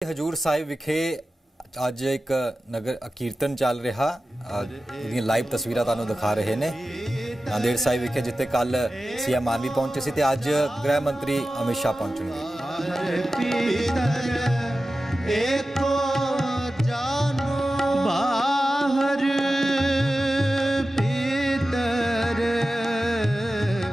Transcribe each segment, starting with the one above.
ਹਜੂਰ ਸਾਹਿਬ ਵਿਖੇ ਅੱਜ ਇੱਕ ਨਗਰ ਕੀਰਤਨ ਚੱਲ ਰਿਹਾ। ਇਹਦੀਆਂ ਲਾਈਵ ਤਸਵੀਰਾਂ ਤੁਹਾਨੂੰ ਦਿਖਾ ਰਹੇ ਨੇ। ਨਾਂਦੇੜ ਸਾਹਿਬ ਵਿਖੇ ਜਿੱਥੇ ਕੱਲ ਸੀਐਮ ਆਰਵੀ ਪਹੁੰਚੇ ਸੀ ਤੇ ਅੱਜ ਗ੍ਰਹਿ ਮੰਤਰੀ ਅਮਿਤ ਸ਼ਾਹ ਪਹੁੰਚਣਗੇ।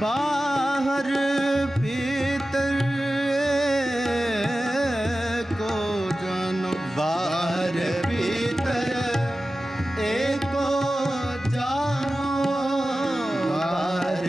ਬਾਹਰ ਭੀਤਰ ਕੋ ਜਨ ਬਾਹਰ ਭੀਤਰ ਏਕੋ ਜਾਨੋ ਬਾਹਰ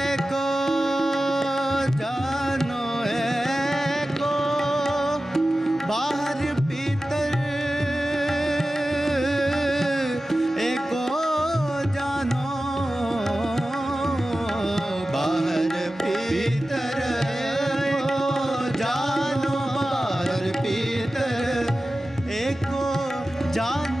जान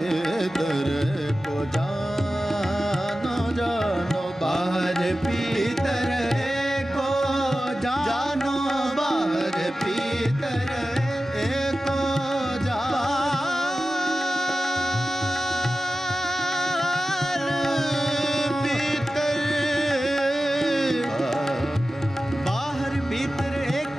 बेदर को जान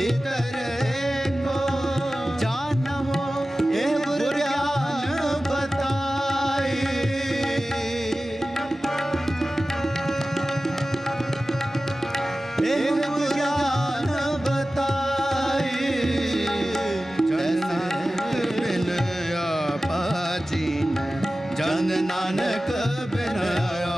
भीतर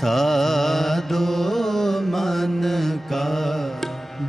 ਸਾਧੋ ਮਨ ਕਾ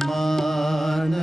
ਮਾਨ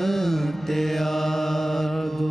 ਤਿਆਗੋ।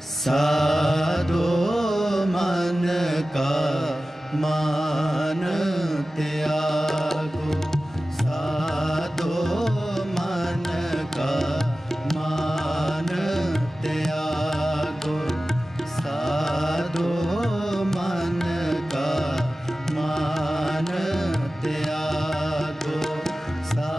ਸਾਧੋ ਮਨ ਕਾ ਮਾਨ ਤਿਆਗੋ।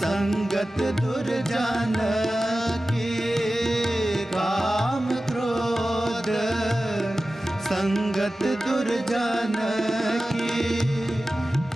ਸੰਗਤ ਦੁਰਜਨ ਕੀ ਕਾਮ ਕ੍ਰੋਧ। ਸੰਗਤ ਦੁਰਜਨ ਕੀ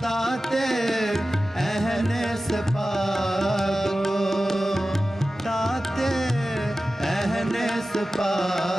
ਤਾਤੇ ਅਹਨਸ ਪਾਗੋ ਤਾਤੇ ਅਹਨਸ ਪਾਗੋ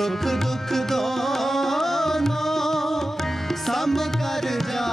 ਸੁਖ ਦੁਖ ਦੋਨੋਂ ਸਮ ਕਰ ਜਾ